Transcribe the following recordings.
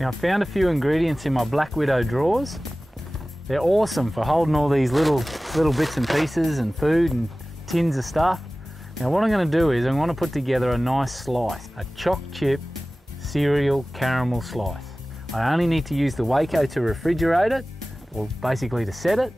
Now I found a few ingredients in my Black Widow drawers. They're awesome for holding all these little, little bits and pieces and food and tins of stuff. Now what I'm gonna do is I'm gonna put together a nice slice, a choc chip cereal caramel slice. I only need to use the Waeco to refrigerate it, or basically to set it.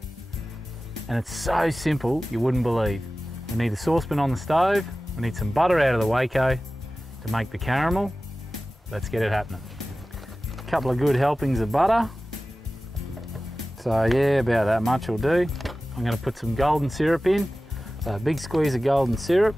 And it's so simple, you wouldn't believe. We need a saucepan on the stove, we need some butter out of the Waeco to make the caramel. Let's get it happening. Couple of good helpings of butter. So yeah, about that much will do. I'm gonna put some golden syrup in. So a big squeeze of golden syrup,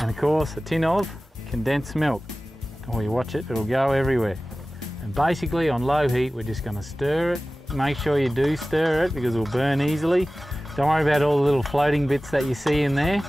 and of course a tin of condensed milk. Or you watch it, it'll go everywhere. And basically on low heat, we're just gonna stir it. Make sure you do stir it because it will burn easily. Don't worry about all the little floating bits that you see in there.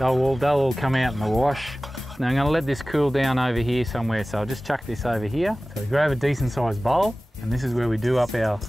They'll all, they'll all come out in the wash. Now I'm gonna let this cool down over here somewhere, so I'll just chuck this over here. So we grab a decent sized bowl, and this is where we do up our,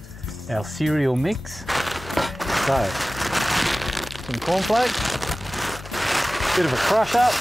our cereal mix. So, some cornflakes, bit of a crush up,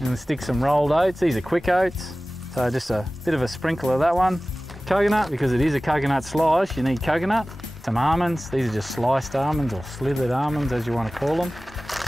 and stick some rolled oats. These are quick oats, so just a bit of a sprinkle of that one. Coconut, because it is a coconut slice, you need coconut. Some almonds, these are just sliced almonds or slithered almonds as you want to call them.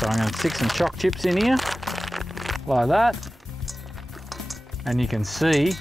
So I'm going to stick some choc chips in here, like that. And you can see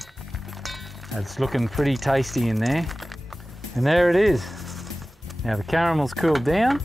it's looking pretty tasty in there. And there it is. Now the caramel's cooled down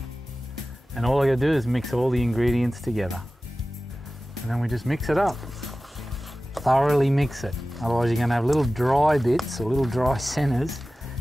and all I gotta do is mix all the ingredients together. And then we just mix it up. Thoroughly mix it. Otherwise you're gonna have little dry bits or little dry centers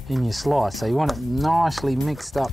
in your slice. So you want it nicely mixed up.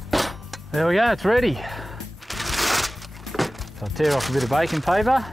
There we go, it's ready. So I'll tear off a bit of baking paper,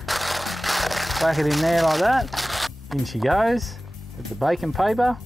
whack it in there like that. In she goes with the baking paper.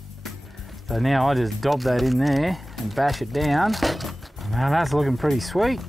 So now I just dob that in there and bash it down. Now that's looking pretty sweet.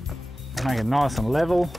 Make it nice and level.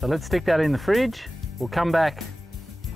So let's stick that in the fridge. We'll come back,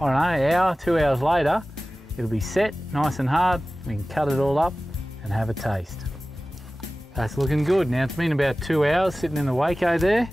I don't know, an hour, two hours later. It'll be set, nice and hard. We can cut it all up and have a taste. That's looking good. Now it's been about two hours sitting in the Waeco there.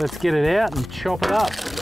Let's get it out and chop it up.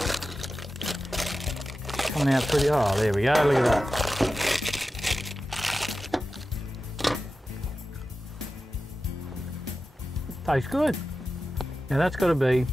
Coming out pretty, oh, there we go, look at that. Tastes good. Now that's got to be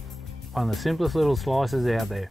one of the simplest little slices out there.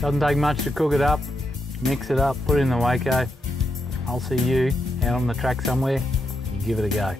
Doesn't take much to cook it up, mix it up, put it in the Waeco. I'll see you out on the track somewhere, you give it a go.